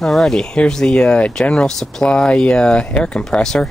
Alrighty, here's the uh, General Supply uh, air compressor.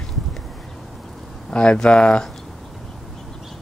I've uh,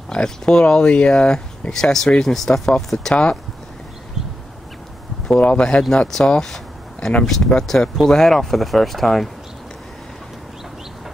I've pulled all the uh, accessories and stuff off the top, pulled all the head nuts off, and I'm just about to pull the head off for the first time.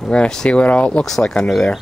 We're gonna see what all it looks like under there.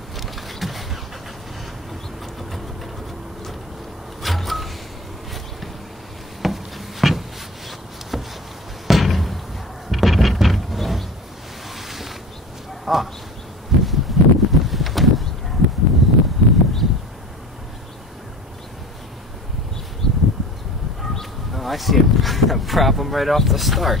Oh, I see a, problem right off the start.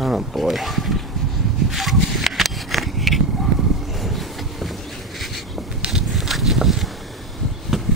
Oh boy.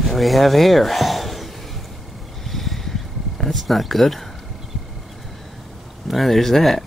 What we have here? That's not good. Now there's that.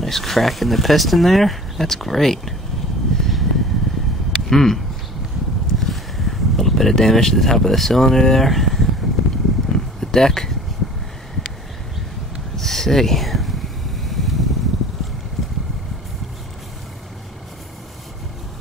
Nice crack in the piston there. That's great. Hmm. Bit of damage to the top of the cylinder there. The deck. Let's see.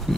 Hmm.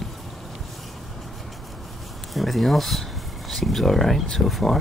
Everything else seems alright so far.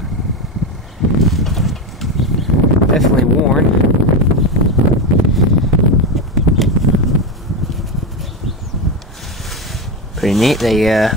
Definitely worn. Pretty neat. They uh,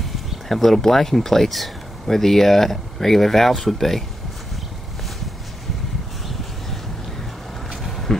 have little blanking plates where the uh, regular valves would be. Hmm.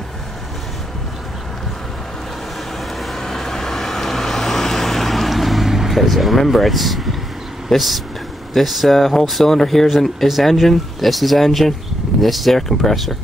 Because remember, it's this this uh, whole cylinder here is an is engine. This is engine. This is air compressor.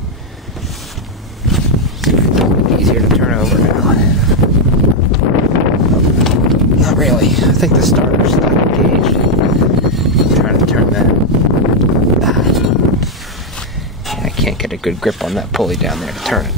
Not really. I think the starter's engaged. I'm trying to turn that. Ah. I can't get a good grip on that pulley down there to turn it.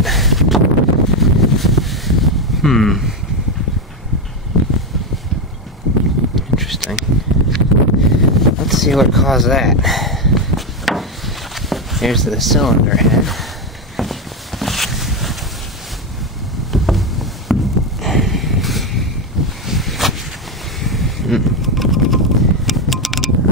Hmm. Interesting. Let's see what caused that. Here's the cylinder head.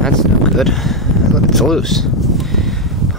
That's no good. Look, it's loose.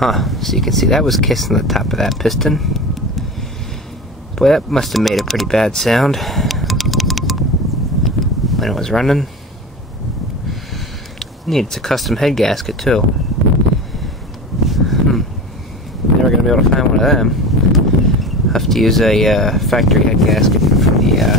Huh. So you can see that was kissing the top of that piston. Boy, that must have made a pretty bad sound when it was running. Needs a custom head gasket too. Hmm. Never gonna be able to find one of them. Have to use a uh, factory head gasket from the uh,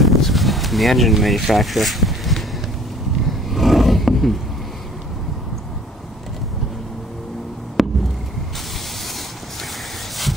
from the engine manufacturer. Hmm.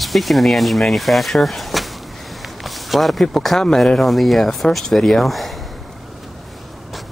Speaking of the engine manufacturer, a lot of people commented on the uh, first video.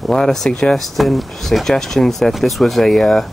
A lot of suggestion suggestions that this was a uh,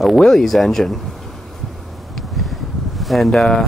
a Willys engine, and uh,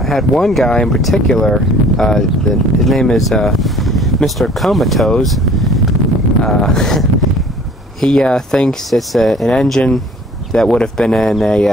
I had one guy in particular. Uh, the, his name is uh, Mr. Comatose. Uh, he thinks it's a, an engine that would have been in a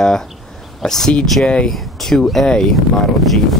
a CJ2A model Jeep.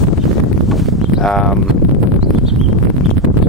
Um,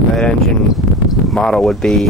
that engine model would be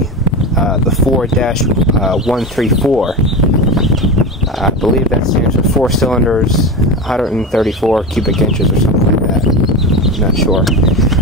uh, the 4-134. I believe that stands for four cylinders, 134 cubic inches or something like that. I'm not sure.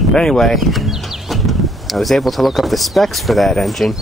But anyway, I was able to look up the specs for that engine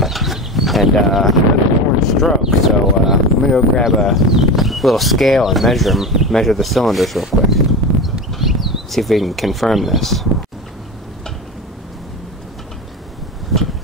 and uh, stroke. So uh, I'm gonna go grab a little scale and measure measure the cylinders real quick. See if we can confirm this.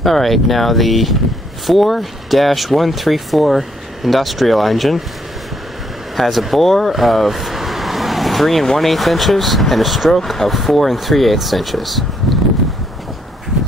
All right, now the 4-134 industrial engine has a bore of 3 and 1 8 inches and a stroke of 4 and 3 eighths inches.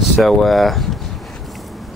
So, uh,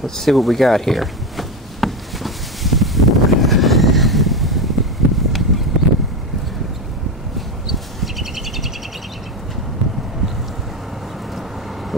let's see what we got here.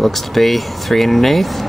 Looks to be 3 and an eighth.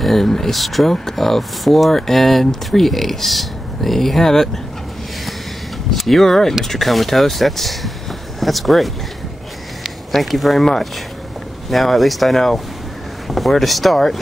and a stroke of 4 and 3 ace. There you have it. So you were right, Mr. Comatose. That's, that's great. Thank you very much. Now at least I know where to start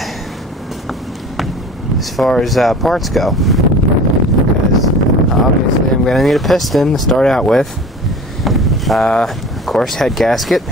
as far as uh, parts go. Because obviously I'm going to need a piston to start out with. Uh, of course, head gasket.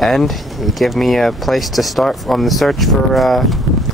And you give me a place to start on the search for uh,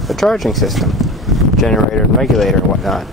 a charging system, generator and regulator and whatnot.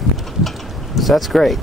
So that's great.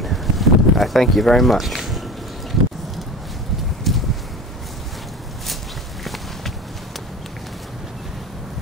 I thank you very much.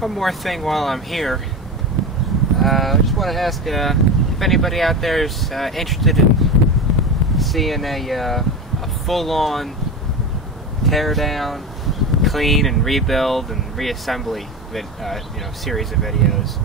One more thing while I'm here. Uh, I just want to ask uh, if anybody out there is uh, interested in seeing a, uh, a full-on teardown, clean and rebuild and reassembly, uh, you know, series of videos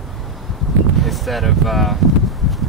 instead of uh,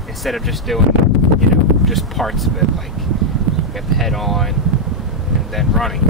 instead of just doing, you know, just parts of it, like get the head on and then running.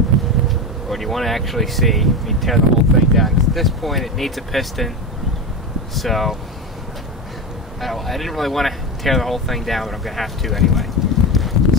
Or do you want to actually see me tear the whole thing down? At this point, it needs a piston, so I, I didn't really want to tear the whole thing down, but I'm going to have to anyway.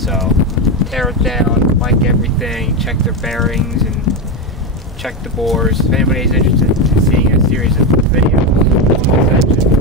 So, tear it down, like everything, check their bearings, and check the bores. If anybody's interested in seeing a series of videos on this engine,